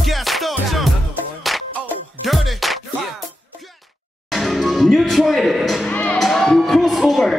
Gas. Oh, dirty. New Tribe. New crossover.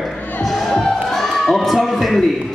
Uptown family.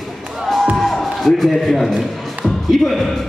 We're dead young. Even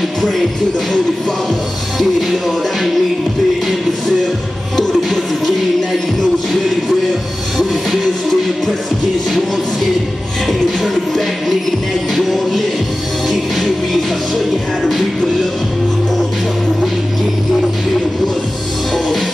you praying to the Holy Father? Dear Lord, I ain't mean to be imbecile. Thought it was a game,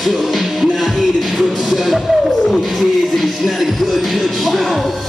shook, now I ain't a good son. See tears and it's not a good look, son.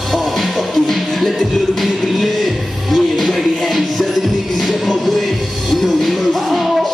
Oh, fuck it, let the little nigga live. Yeah, right, he had these other niggas at my way. No mercy,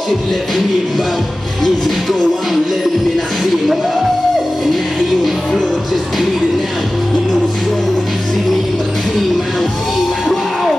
shit left me about. Years ago, I don't let him in, I see him out. And now he on the floor just bleeding out. You know what's wrong when you see me and my team out. Team out. Wow!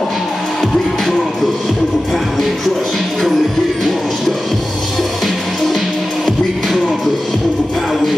We conquer, overpower crush,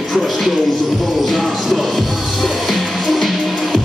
crush those opposed. I'm stuck.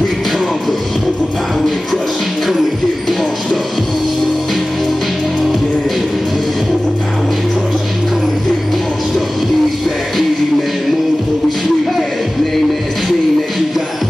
We conquer, overpower and crush. Come and get washed up. Yeah, crush. Come and get up. Back, man. Move we that. Ass team that you got.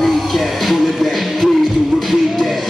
Recap. Please repeat that.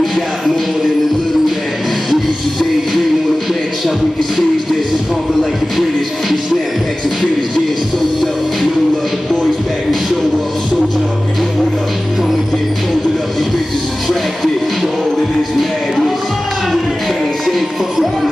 We got more than a little that. We used to on the we can stage this and pump like the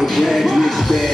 glad you.